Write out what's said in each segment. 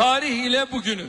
tarih ile bugünü,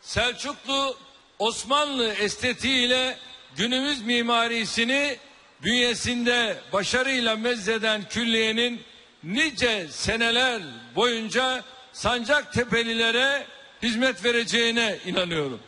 Selçuklu Osmanlı estetiğiyle günümüz mimarisini bünyesinde başarıyla mezzeden külliyenin nice seneler boyunca Sancaktepe'lilere hizmet vereceğine inanıyorum.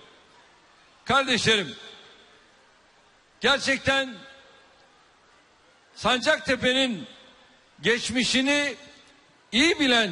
Kardeşlerim, gerçekten Sancaktepe'nin geçmişini iyi bilen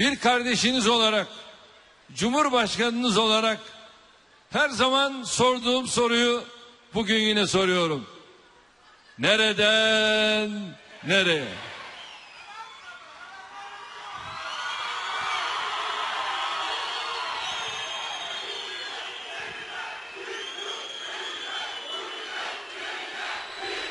bir kardeşiniz olarak, Cumhurbaşkanınız olarak her zaman sorduğum soruyu bugün yine soruyorum. Nereden nereye?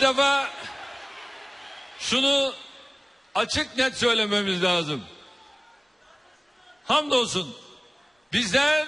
Bir defa şunu açık net söylememiz lazım. Hamdolsun bizler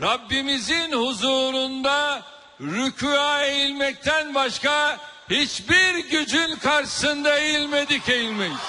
Rabbimizin huzurunda rükûa eğilmekten başka hiçbir gücün karşısında eğilmedik eğilmeyiz.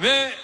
Ve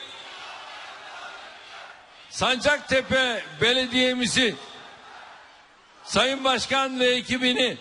Sancaktepe Belediye'mizi Sayın Başkan ve ekibini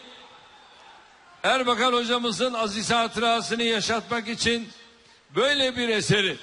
Erbakan hocamızın aziz hatırasını yaşatmak için böyle bir eseri,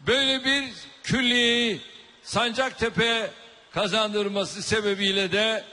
böyle bir külliyeyi Sancaktepe kazandırması sebebiyle de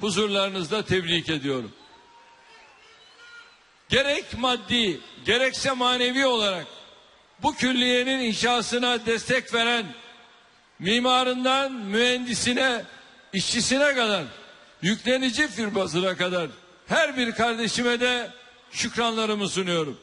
huzurlarınızda tebrik ediyorum. Gerek maddi, gerekse manevi olarak bu külliyenin inşasına destek veren mimarından mühendisine, işçisine kadar, yüklenici firmasına kadar her bir kardeşime de şükranlarımı sunuyorum.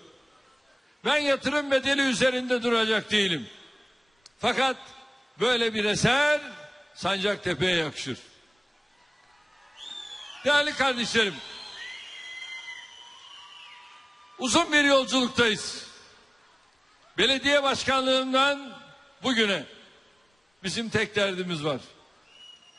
Ben yatırım bedeli üzerinde duracak değilim. Fakat böyle bir eser Sancaktepe'ye yakışır. Değerli kardeşlerim, uzun bir yolculuktayız. Belediye başkanlığından bugüne bizim tek derdimiz var.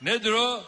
Nedir o?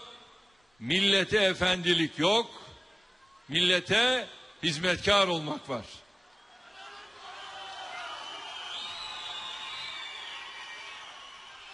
Millete efendilik yok, millete hizmetkar olmak var.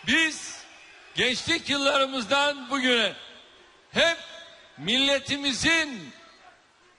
Biz gençlik yıllarımızdan bugüne hep milletimizin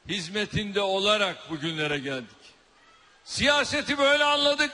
hizmetinde olarak bugünlere geldik. Siyaseti böyle anladık.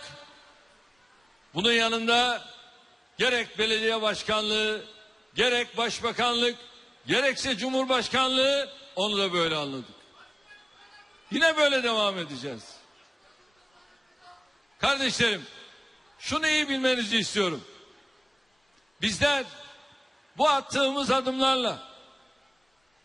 Bunun yanında gerek belediye başkanlığı, gerek başbakanlık, gerekse cumhurbaşkanlığı onu da böyle anladık. Yine böyle devam edeceğiz. Kardeşlerim, şunu iyi bilmenizi istiyorum. Bizler bu attığımız adımlarla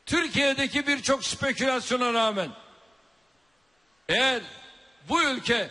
Türkiye'deki birçok spekülasyona rağmen eğer bu ülke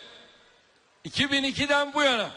2002'den bu yana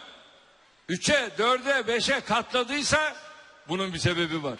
3'e, 4'e, 5'e katladıysa bunun bir sebebi var.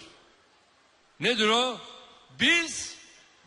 Nedir o? Biz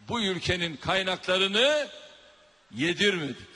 bu ülkenin kaynaklarını yedirmedik.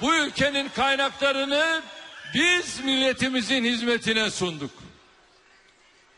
Bu ülkenin kaynaklarını biz milletimizin hizmetine sunduk.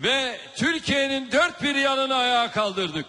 Ve Türkiye'nin dört bir yanını ayağa kaldırdık.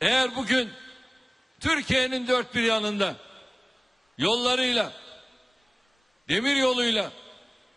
Eğer bugün Türkiye'nin dört bir yanında yollarıyla, demir yoluyla,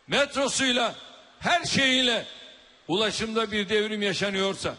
metrosuyla, her şeyiyle ulaşımda bir devrim yaşanıyorsa,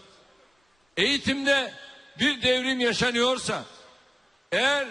eğitimde bir devrim yaşanıyorsa, eğer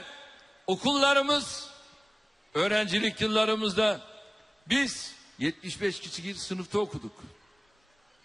okullarımız, öğrencilik yıllarımızda biz 75 kişilik sınıfta okuduk.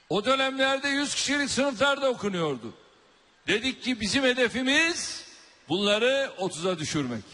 O dönemlerde 100 kişilik sınıflarda okunuyordu. Dedik ki bizim hedefimiz bunları 30'a düşürmek.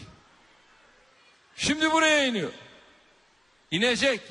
Şimdi buraya iniyor. İnecek.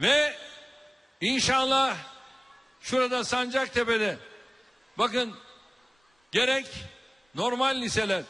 Ve inşallah şurada Sancaktepe'de bakın gerek normal liseler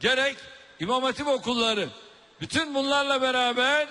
gerek İmam Hatip okulları bütün bunlarla beraber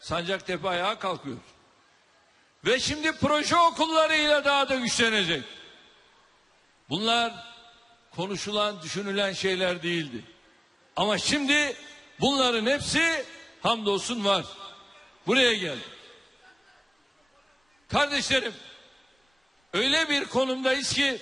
Sancaktepe ayağa kalkıyor. Ve şimdi proje okullarıyla daha da güçlenecek. Bunlar konuşulan, düşünülen şeyler değildi. Ama şimdi bunların hepsi hamdolsun var. Buraya geldi. Kardeşlerim, öyle bir konumdayız ki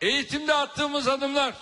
eğitimde attığımız adımlar,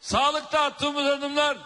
sağlıkta attığımız adımlar,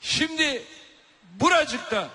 şimdi buracıkta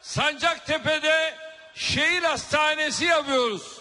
Sancaktepe'de şehir hastanesi yapıyoruz.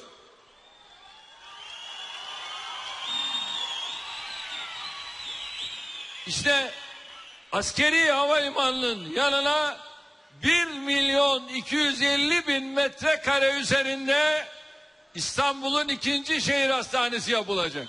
İşte askeri havalimanının yanına 1 milyon 250 bin metrekare üzerinde İstanbul'un ikinci şehir hastanesi yapılacak.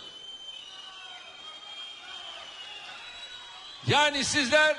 Yani sizler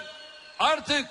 artık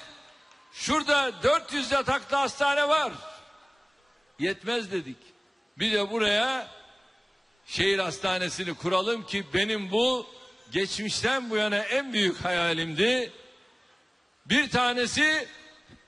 şurada 400 yataklı hastane var. Yetmez dedik. Bir de buraya şehir hastanesini kuralım ki benim bu geçmişten bu yana en büyük hayalimdi. Bir tanesi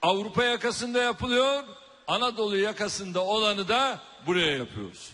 Avrupa yakasında yapılıyor. Anadolu yakasında olanı da buraya yapıyoruz.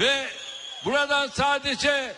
Ve buradan sadece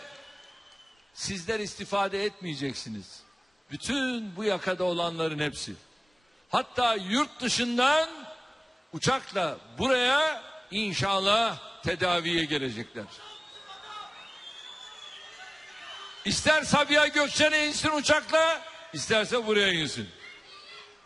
sizler istifade etmeyeceksiniz. Bütün bu yakada olanların hepsi. Hatta yurt dışından uçakla buraya inşallah tedaviye gelecekler. İster Sabiha Gökçen'e insin uçakla, isterse buraya insin.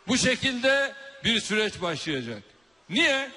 Bu şekilde bir süreç başlayacak. Niye?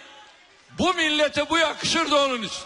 Bu millete bu yakışır da onun için.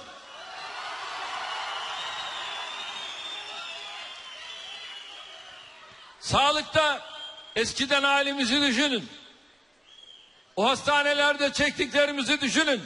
Sağlıkta eskiden halimizi düşünün. O hastanelerde çektiklerimizi düşünün.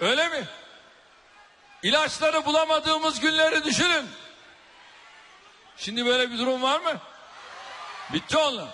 Öyle mi? İlaçları bulamadığımız günleri düşünün. Şimdi böyle bir durum var mı? Bitti onlar.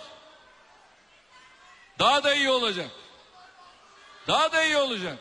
Daha da iyi olacak. Daha da iyi olacak.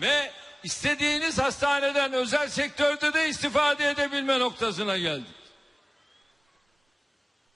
Ve istediğiniz hastaneden özel sektörde de istifade edebilme noktasına geldik.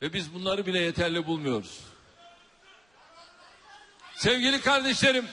Ve biz bunları bile yeterli bulmuyoruz. Sevgili kardeşlerim,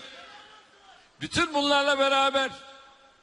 bütün bunlarla beraber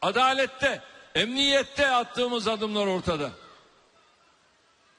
adalette, emniyette attığımız adımlar ortada.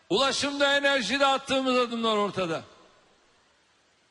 Ulaşımda, enerjide attığımız adımlar ortada.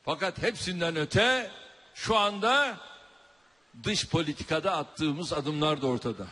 Fakat hepsinden öte şu anda dış politikada attığımız adımlar da ortada.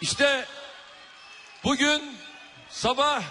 İşte bugün sabah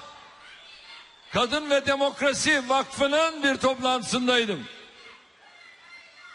Kadın ve Demokrasi Vakfı'nın bir toplantısındaydım.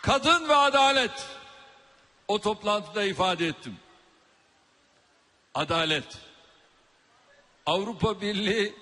Kadın ve adalet. O toplantıda ifade ettim. Adalet. Avrupa Birliği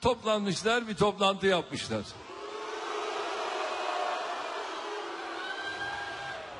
toplanmışlar bir toplantı yapmışlar.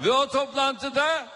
Ve o toplantıda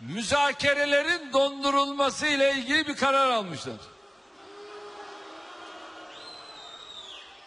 müzakerelerin dondurulması ile ilgili bir karar almışlar.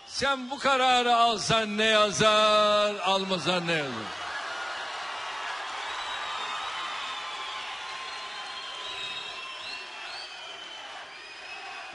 Sen bu kararı alsan ne yazar, almasan ne yazar?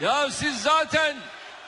Ya siz zaten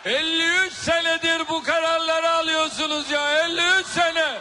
53 senedir bu kararları alıyorsunuz ya 53 sene.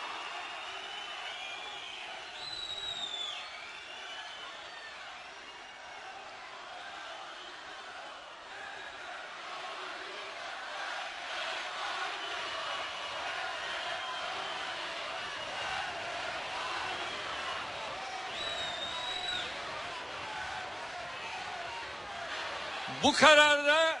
Bu kararda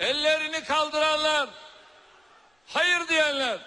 ellerini kaldıranlar, hayır diyenler,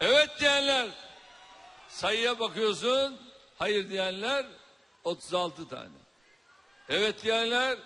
evet diyenler, sayıya bakıyorsun, hayır diyenler 36 tane. Evet diyenler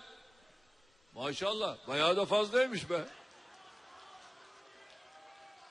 maşallah bayağı da fazlaymış be.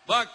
Bak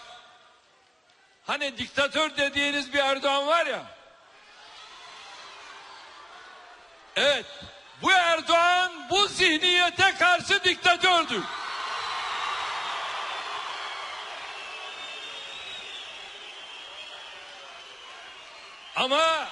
hani diktatör dediğiniz bir Erdoğan var ya. Evet bu Erdoğan bu zihniyete karşı diktatördür. Ama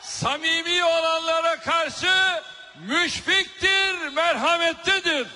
samimi olanlara karşı müşfiktir, merhametlidir.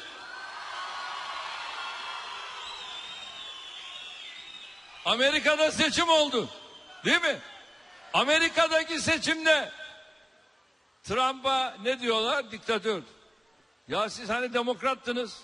Amerika'da seçim oldu. Değil mi? Amerika'daki seçimde Trump'a ne diyorlar? Diktatör. Ya siz hani demokrattınız.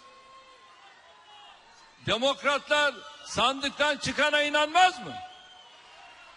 Demokratlar sandıktan çıkana inanmaz mı?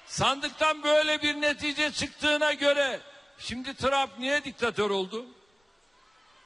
Sandıktan böyle bir netice çıktığına göre şimdi Trump niye diktatör oldu?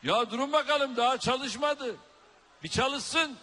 Ya durun bakalım daha çalışmadı. Bir çalışsın.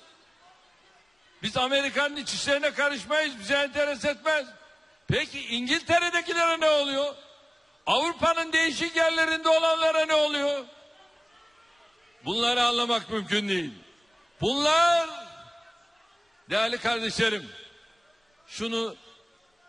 Biz Amerika'nın iç işlerine karışmayız. Bize enteres etmez. Peki İngiltere'dekilere ne oluyor? Avrupa'nın değişik yerlerinde olanlara ne oluyor? Bunları anlamak mümkün değil. Bunlar değerli kardeşlerim şunu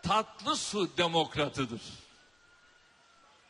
tatlı su demokratıdır.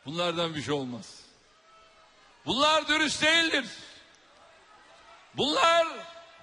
Bunlardan bir şey olmaz. Bunlar dürüst değildir. Bunlar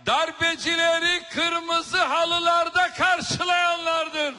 darbecileri kırmızı halılarda karşılayanlardır.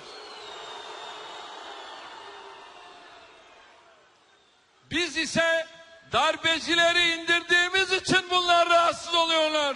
Biz ise darbecileri indirdiğimiz için bunlar rahatsız oluyorlar.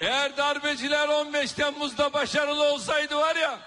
Eğer darbeciler 15 Temmuz'da başarılı olsaydı var ya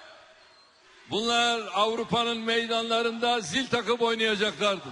bunlar Avrupa'nın meydanlarında zil takıp oynayacaklardı.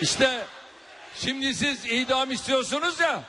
İşte şimdi siz idam istiyorsunuz ya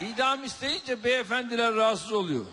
idam isteyince beyefendiler rahatsız oluyor.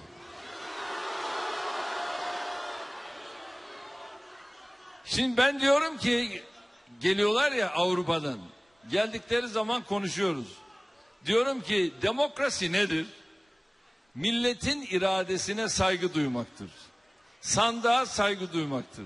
Şimdi ben diyorum ki geliyorlar ya Avrupa'dan. Geldikleri zaman konuşuyoruz. Diyorum ki demokrasi nedir? Milletin iradesine saygı duymaktır. Sandığa saygı duymaktır.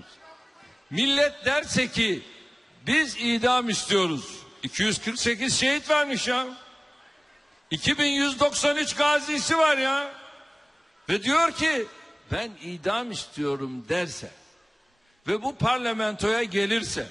Millet derse ki biz idam istiyoruz. 248 şehit vermiş ya. 2193 gazisi var ya. Ve diyor ki ben idam istiyorum derse ve bu parlamentoya gelirse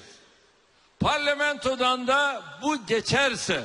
parlamentodan da bu geçerse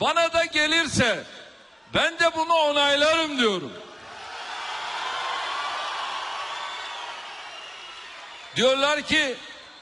bana da gelirse ben de bunu onaylarım diyorum. Diyorlar ki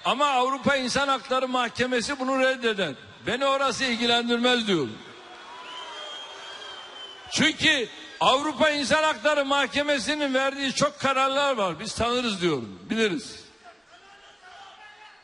ama Avrupa İnsan Hakları Mahkemesi bunu reddeder. Beni orası ilgilendirmez diyorum. Çünkü Avrupa İnsan Hakları Mahkemesi'nin verdiği çok kararlar var. Biz tanırız diyorum. Biliriz.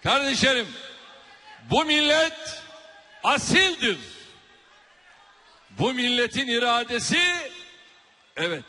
Kardeşlerim bu millet asildir. Bu milletin iradesi evet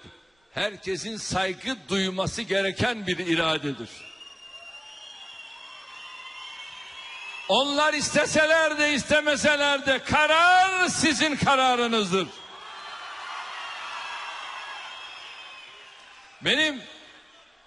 herkesin saygı duyması gereken bir iradedir. Onlar isteseler de istemeseler de karar sizin kararınızdır. Benim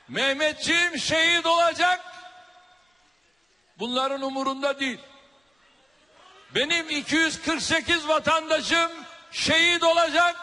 Mehmetçiğim şehit olacak. Bunların umurunda değil. Benim 248 vatandaşım şehit olacak.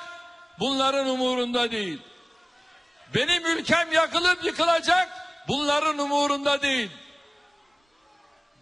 Bunların umurunda değil. Benim ülkem yakılıp yıkılacak. Bunların umurunda değil.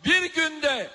Bir günde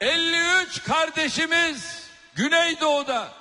53 kardeşimiz Güneydoğu'da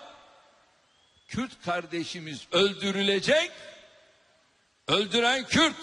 Kürt kardeşimiz öldürülecek. Öldüren Kürt,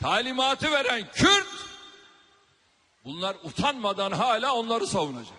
talimatı veren Kürt bunlar utanmadan hala onları savunacak.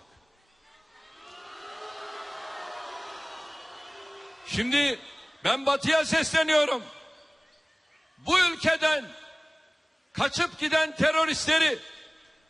Şimdi ben batıya sesleniyorum. Bu ülkeden kaçıp giden teröristleri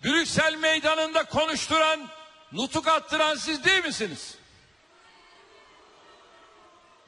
Brüksel meydanında konuşturan, nutuk attıran siz değil misiniz?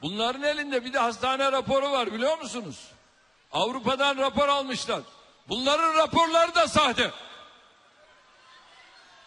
Bunların elinde bir de hastane raporu var biliyor musunuz? Avrupa'dan rapor almışlar. Bunların raporları da sahte.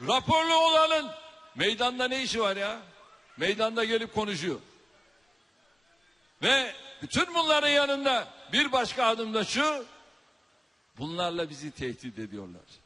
Raporlu olanın meydanda ne işi var ya? Meydanda gelip konuşuyor. Ve bütün bunların yanında bir başka adım da şu. Bunlarla bizi tehdit ediyorlar.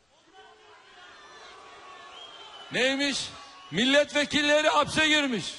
Neymiş? Milletvekilleri hapse girmiş.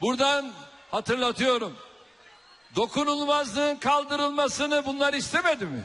Buradan hatırlatıyorum. Dokunulmazlığın kaldırılmasını bunlar istemedi mi?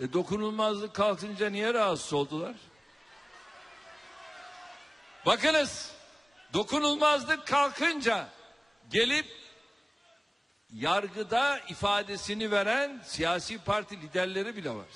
E, dokunulmazlık kalkınca niye rahatsız oldular? Bakınız, dokunulmazlık kalkınca gelip yargıda ifadesini veren siyasi parti liderleri bile var.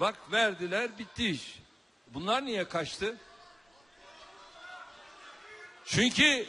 Bak verdiler bitti iş. Bunlar niye kaçtı? Çünkü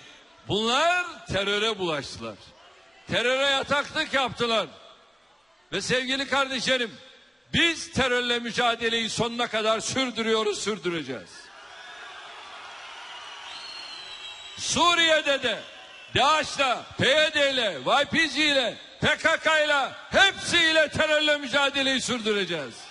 bunlar teröre bulaştılar. teröre yataklık yaptılar. Ve sevgili kardeşlerim, biz terörle mücadeleyi sonuna kadar sürdürüyoruz, sürdüreceğiz. Suriye'de de DAEŞ'la, PYD'yle, YPG'yle, PKK'yla hepsiyle terörle mücadeleyi sürdüreceğiz.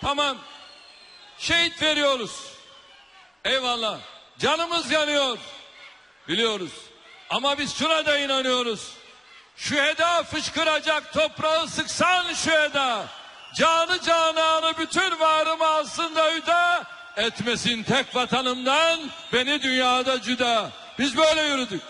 Tamam. Şehit veriyoruz. Eyvallah. Canımız yanıyor. Biliyoruz. Ama biz şuna da inanıyoruz. Şüheda fışkıracak toprağı sıksan şüheda. Canı cananı bütün varımı aslında hüda. Etmesin tek vatanımdan beni dünyada cüda. Biz böyle yürüdük.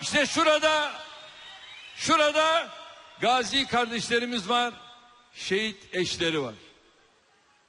İşte şurada şurada gazi kardeşlerimiz var. Şehit eşleri var.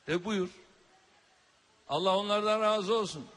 E buyur. Allah onlardan razı olsun.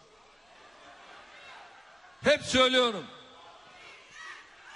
Hep söylüyorum.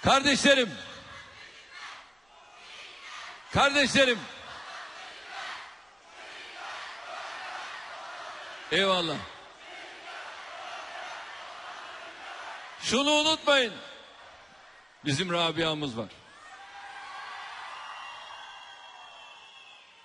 Kardeşlerim. Kardeşlerim. Eyvallah. Şunu unutmayın. Bizim Rabia'mız var.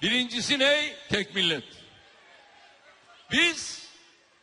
Birincisi ne? Tek millet. Biz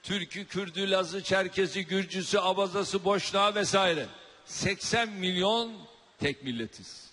Türk'ü, Kürdü, Lazı, Çerkezi, Gürcüsü, Abazası, Boşnağı vesaire 80 milyon tek milletiz.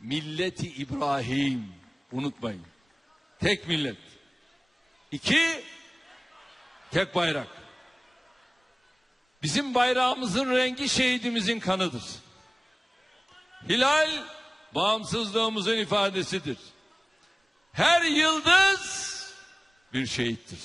Milleti İbrahim unutmayın. Tek millet. İki, tek bayrak. Bizim bayrağımızın rengi şehidimizin kanıdır. Hilal bağımsızlığımızın ifadesidir. Her yıldız bir şehittir.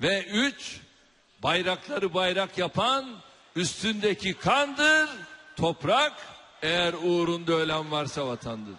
Ve üç, bayrakları bayrak yapan üstündeki kandır, toprak, eğer uğrunda ölen varsa vatandır.